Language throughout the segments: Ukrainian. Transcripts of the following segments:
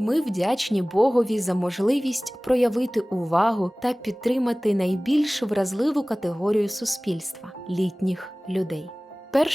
Ми вдячні Богові за можливість проявити увагу та підтримати найбільш вразливу категорію суспільства літніх людей.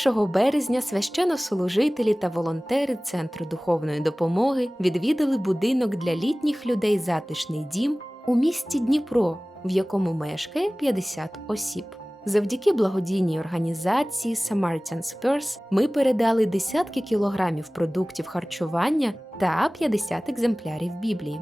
1 березня священнослужителі та волонтери Центру духовної допомоги відвідали будинок для літніх людей Затишний дім у місті Дніпро, в якому мешкає 50 осіб. Завдяки благодійній організації Samaritan's Purse ми передали десятки кілограмів продуктів харчування та 50 екземплярів Біблії.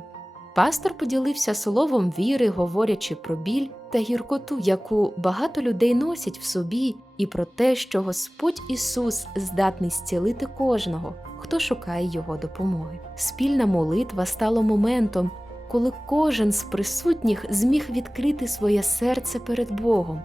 Пастор поділився словом віри, говорячи про біль та гіркоту, яку багато людей носять в собі, і про те, що Господь Ісус здатний зцілити кожного, хто шукає Його допомоги. Спільна молитва стала моментом, коли кожен з присутніх зміг відкрити своє серце перед Богом.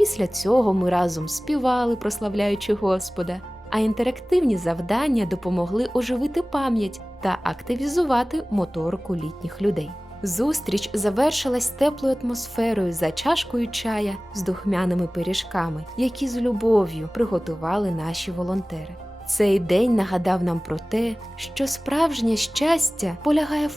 Після цього ми разом співали, прославляючи Господа, а інтерактивні завдання допомогли оживити пам'ять та активізувати моторку літніх людей. Зустріч завершилась теплою атмосферою за чашкою чая з духмяними пиріжками, які з любов'ю приготували наші волонтери. Цей день нагадав нам про те, що справжнє щастя полягає в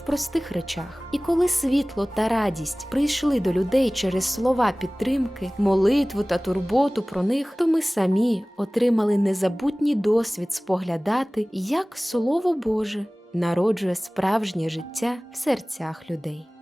простих речах, і коли світло та радість прийшли до людей через слова підтримки, молитву та турботу про них, то ми самі отримали незабутній досвід споглядати, як Слово Боже народжує справжнє життя в серцях людей.